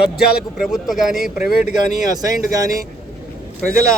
కబ్జాలకు ప్రభుత్వ కానీ ప్రైవేట్ కానీ అసైన్డ్ కానీ ప్రజల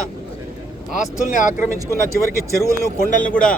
ఆస్తుల్ని ఆక్రమించుకున్న చివరికి చెరువులను కొండలను కూడా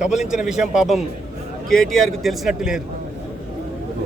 కబలించిన విషయం పాపం కేటీఆర్కు తెలిసినట్టు లేదు.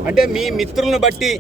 అంటే మీ మిత్రులను బట్టి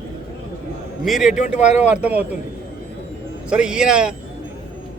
మీరు ఎటువంటి వారో అర్థమవుతుంది. సరే ఈయన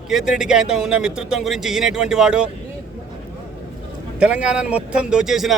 కేతిరెడ్డికి ఆయన ఉన్న మిత్రత్వం గురించి ఈయన ఎటువంటి వాడో తెలంగాణను మొత్తం దోచేసిన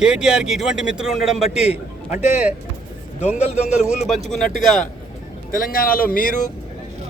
కేటీఆర్కి ఇటువంటి మిత్రులు ఉండడం బట్టి అంటే దొంగలు దొంగలు ఊళ్ళు పంచుకున్నట్టుగా తెలంగాణలో మీరు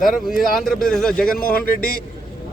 ధర్ ఆంధ్రప్రదేశ్లో జగన్మోహన్ రెడ్డి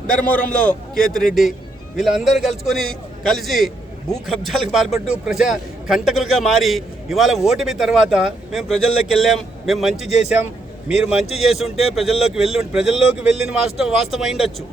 ధర్మవరంలో కేతిరెడ్డి వీళ్ళందరూ కలుసుకొని కలిసి భూ కబ్జాలకు పాల్పట్టు ప్రజా కంటకులుగా మారి ఇవాళ ఓటమి తర్వాత మేము ప్రజల్లోకి వెళ్ళాం మేము మంచి చేశాం. మీరు మంచి చేసి ఉంటే ప్రజల్లోకి వెళ్ళి ఉంటే- ప్రజల్లోకి వెళ్ళిన వాస్తవం వాస్తవం అయిండొచ్చు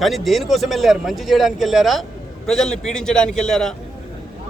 కానీ దేనికోసం వెళ్ళారు? మంచి చేయడానికి వెళ్ళారా? ప్రజల్ని పీడించడానికి వెళ్ళారా?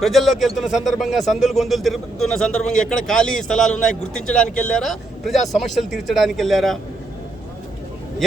ప్రజల్లోకి వెళ్తున్న సందర్భంగా సందులు గొంతులు తిరుగుతున్న సందర్భంగా ఎక్కడ ఖాళీ స్థలాలు ఉన్నాయి గుర్తించడానికి వెళ్ళారా? ప్రజా సమస్యలు తీర్చడానికి వెళ్ళారా?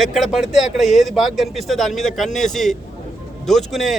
ఎక్కడ పడితే అక్కడ ఏది బాగా కనిపిస్తే దాని మీద కన్నేసి దోచుకునే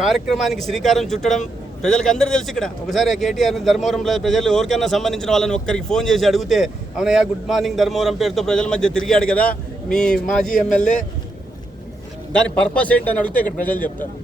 కార్యక్రమానికి శ్రీకారం చుట్టడం. ప్రజలకు అందరూ తెలుసు ఇక్కడ. ఒకసారి కేటీఆర్ ధర్మవరంలో ప్రజలు ఎవరికైనా సంబంధించిన వాళ్ళని ఒక్కరికి ఫోన్ చేసి అడిగితే అవునయ్యా గుడ్ మార్నింగ్ ధర్మవరం పేరుతో ప్రజల మధ్య తిరిగాడు కదా మీ మాజీ ఎమ్మెల్యే. దాని పర్పస్ ఏంటని అడిగితే ఇక్కడ ప్రజలు చెప్తారు.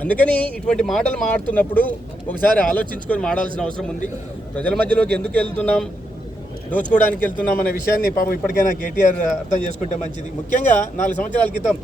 అందుకని ఇటువంటి మాటలు మాడుతున్నప్పుడు ఒకసారి ఆలోచించుకొని మాడాల్సిన అవసరం ఉంది. ప్రజల మధ్యలోకి ఎందుకు వెళ్తున్నాం? దోచుకోవడానికి వెళ్తున్నాం అనే విషయాన్ని పాపం ఇప్పటికైనా కేటీఆర్ అర్థం చేసుకుంటే మంచిది. ముఖ్యంగా నాలుగు సంవత్సరాల క్రితం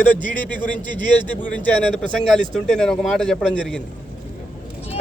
ఏదో జీడిపి గురించి జిఎస్డిపి గురించి ఆయన ప్రసంగాలు ఇస్తుంటే నేను ఒక మాట చెప్పడం జరిగింది.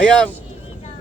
అయ్యా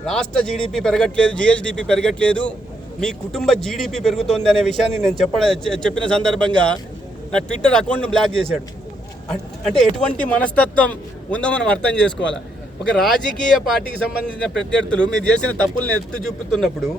రాష్ట్ర జీడిపి పెరగట్లేదు జిఎస్డిపి పెరగట్లేదు మీ కుటుంబ జీడిపి పెరుగుతోంది అనే విషయాన్ని నేను చెప్ప చెప్పిన సందర్భంగా నా ట్విట్టర్ అకౌంట్ను బ్లాక్ చేశాడు. అంటే ఎటువంటి మనస్తత్వం ఉందో మనం అర్థం చేసుకోవాలి. ఒక రాజకీయ పార్టీకి సంబంధించిన ప్రత్యర్థులు మీరు చేసిన తప్పుల్ని ఎత్తు చూపుతున్నప్పుడు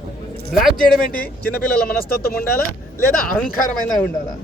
బ్లాక్ చేయడం ఏంటి? చిన్నపిల్లల మనస్తత్వం ఉండాలా? లేదా అహంకారమైన ఉండాలా?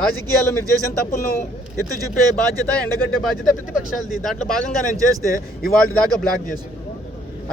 రాజకీయాల్లో మీరు చేసిన తప్పులను ఎత్తు చూపే బాధ్యత ఎండగట్టే బాధ్యత ప్రతిపక్షాలది. దాంట్లో భాగంగా నేను చేస్తే ఇవాళ దాకా బ్లాక్ చేసి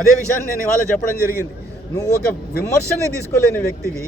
అదే విషయాన్ని నేను ఇవాళ చెప్పడం జరిగింది. నువ్వు ఒక విమర్శని తీసుకోలేని వ్యక్తివి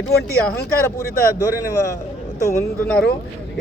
ఎటువంటి అహంకారపూరిత ధోరణి ధోరణితో ఉంటున్నారో.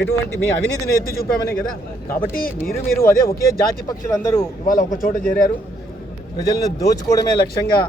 ఎటువంటి మీ అవినీతిని ఎత్తి చూపామనే కదా. కాబట్టి మీరు మీరు అదే ఒకే జాతి పక్షులందరూ ఇవాళ ఒక చోట చేరారు. ప్రజలను దోచుకోవడమే లక్ష్యంగా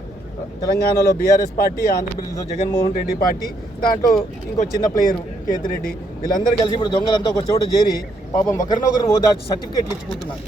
తెలంగాణలో బీఆర్ఎస్ పార్టీ ఆంధ్రప్రదేశ్లో జగన్మోహన్ రెడ్డి పార్టీ దాంట్లో ఇంకో చిన్న ప్లేయరు కేతిరెడ్డి వీళ్ళందరూ కలిసి ఇప్పుడు దొంగలంతా ఒక చోట చేరి పాపం ఒకరినొకరు ఓదార్చి సర్టిఫికేట్లు ఇచ్చుకుంటున్నారు.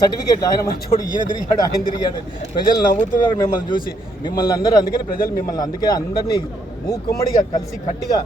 సర్టిఫికేట్లు ఆయన మంచోడు ఈయన తిరిగాడు ఆయన తిరిగాడు. ప్రజలు నవ్వుతున్నారు మిమ్మల్ని చూసి. మిమ్మల్ని అందరూ అందుకని ప్రజలు మిమ్మల్ని అందుకే అందరినీ మూకుమ్మడిగా కలిసి కట్టిగా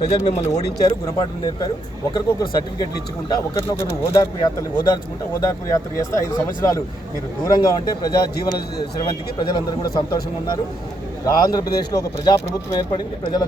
ప్రజలు మిమ్మల్ని ఓడించారు గుణపాఠం నేర్పారు. ఒకరికొకరు సర్టిఫికెట్లు ఇచ్చుకుంటా ఒకరినొకరు ఓదార్పు యాత్రలు ఓదార్చుకుంటా ఓదార్పు యాత్ర చేస్తే ఐదు సంవత్సరాలు మీరు దూరంగా ఉంటే ప్రజా జీవన శ్రవంతికి ప్రజలందరూ కూడా సంతోషంగా ఉన్నారు. ఆంధ్రప్రదేశ్లో ఒక ప్రజాప్రభుత్వం ఏర్పడింది. ప్రజల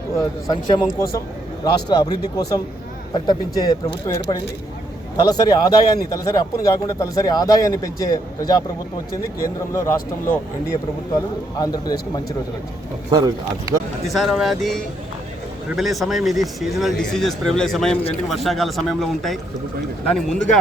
సంక్షేమం కోసం రాష్ట్ర అభివృద్ధి కోసం పరితపించే ప్రభుత్వం ఏర్పడింది. తలసరి ఆదాయాన్ని తలసరి అప్పును కాకుండా తలసరి ఆదాయాన్ని పెంచే ప్రజాప్రభుత్వం వచ్చింది. కేంద్రంలో రాష్ట్రంలో ఎన్డీఏ ప్రభుత్వాలు ఆంధ్రప్రదేశ్కి మంచి రోజులు వచ్చాయి. అతిసార వ్యాధి ప్రబలే సమయం ఇది. సీజనల్ డిసీజెస్ ప్రబలే సమయం. అంటే వర్షాకాల సమయంలో ఉంటాయి. దానికి ముందుగా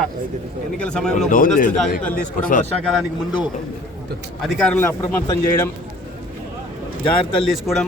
ఎన్నికల సమయంలో ముందస్తు జాగ్రత్తలు తీసుకోవడం. వర్షాకాలానికి ముందు అధికారులను అప్రమత్తం చేయడం జాగ్రత్తలు తీసుకోవడం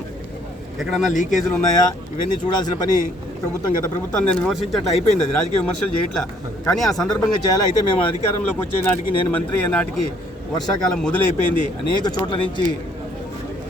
ఎక్కడన్నా లీకేజీలు ఉన్నాయా? ఇవన్నీ చూడాల్సిన పని ప్రభుత్వం గత ప్రభుత్వం నేను విమర్శించట్టు అయిపోయింది అది. రాజకీయ విమర్శలు చేయట్లా. కానీ ఆ సందర్భంగా చేయాలి? అయితే మేము అధికారంలోకి వచ్చే నాటికి నేను మంత్రి అయ్యే నాటికి వర్షాకాలం మొదలైపోయింది. అనేక చోట్ల నుంచి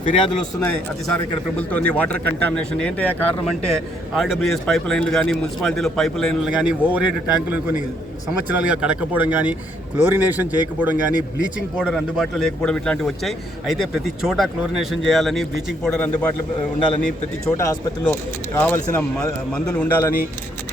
ఫిర్యాదులు వస్తున్నాయి. అతిసారి ఇక్కడ ప్రభుత్వం వాటర్ కంటామినేషన్ ఏంటయ్యా కారణం అంటే ఆర్డబ్ల్యూఎస్ పైప్ లైన్లు కానీ మున్సిపాలిటీలో పైప్ లైన్లు కానీ ఓవర్ హెడ్ ట్యాంకులను కొన్ని సంవత్సరాలుగా కడకపోవడం కానీ క్లోరినేషన్ చేయకపోవడం కానీ బ్లీచింగ్ పౌడర్ అందుబాటులో లేకపోవడం ఇట్లాంటివి వచ్చాయి. అయితే ప్రతి చోట క్లోరినేషన్ చేయాలని బ్లీచింగ్ పౌడర్ అందుబాటులో ఉండాలని ప్రతి చోట ఆసుపత్రిలో కావాల్సిన మ- మందులు ఉండాలని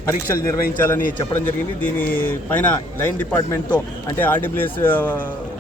పరీక్షలు నిర్వహించాలని చెప్పడం జరిగింది. దీని పైన లైన్ డిపార్ట్మెంట్తో అంటే ఆర్డబ్ల్యూఎస్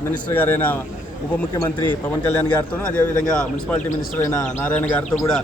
మినిస్టర్ గారైన ఉప ముఖ్యమంత్రి పవన్ కళ్యాణ్ గారితోనూ అదేవిధంగా మున్సిపాలిటీ మినిస్టర్ అయిన నారాయణ గారితో కూడా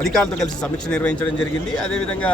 అధికారులతో కలిసి సమీక్ష నిర్వహించడం జరిగింది. అదేవిధంగా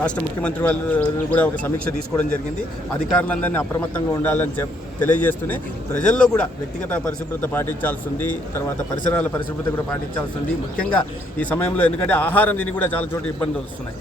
రాష్ట్ర ముఖ్యమంత్రి వాళ్ళు కూడా ఒక సమీక్ష తీసుకోవడం జరిగింది. అధికారులందరినీ అప్రమత్తంగా ఉండాలని చెప్ తెలియజేస్తూనే ప్రజల్లో కూడా వ్యక్తిగత పరిశుభ్రత పాటించాల్సి ఉంది తర్వాత పరిసరాల పరిశుభ్రత కూడా పాటించాల్సి ఉంది ముఖ్యంగా ఈ సమయంలో ఎందుకంటే ఆహారం తిని కూడా చాలా చోట్ల ఇబ్బందులు వస్తున్నాయి.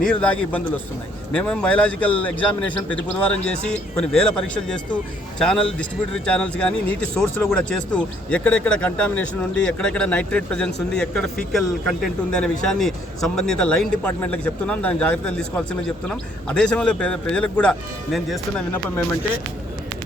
నీరు దాగి ఇబ్బందులు వస్తున్నాయి. మేమేం బయలాజికల్ ఎగ్జామినేషన్ ప్రతి బుధవారం చేసి కొన్ని వేల పరీక్షలు చేస్తూ ఛానల్ డిస్ట్రిబ్యూటరీ ఛానల్స్ కానీ నీటి సోర్స్లో కూడా చేస్తూ ఎక్కడెక్కడ కంటామినేషన్ ఉంది ఎక్కడెక్కడ నైట్రేట్ ప్రజెన్స్ ఉంది ఎక్కడ ఫీకల్ కంటెంట్ ఉంది అనే విషయాన్ని సంబంధిత లైన్ డిపార్ట్మెంట్లకు చెప్తున్నాం. దాని జాగ్రత్తలు తీసుకోవాల్సిందని చెప్తున్నాం. అదే సమయంలో ప్రజలకు కూడా నేను చేస్తున్న విన్నపం ఏమంటే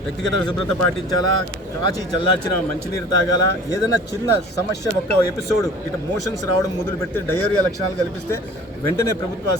వ్యక్తిగత శుభ్రత పాటించాలా? కాచి చల్లార్చిన మంచినీరు తాగాల? ఏదైనా చిన్న సమస్య ఒక్క ఎపిసోడ్ ఇటు మోషన్స్ రావడం మొదలు పెడితే డయేరియా లక్షణాలు కల్పిస్తే వెంటనే ప్రభుత్వ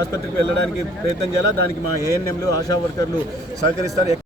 ఆసుపత్రికి వెళ్ళడానికి ప్రయత్నం చేయాలా? దానికి మా ఏఎన్ఎంలు ఆశా వర్కర్లు సహకరిస్తారు.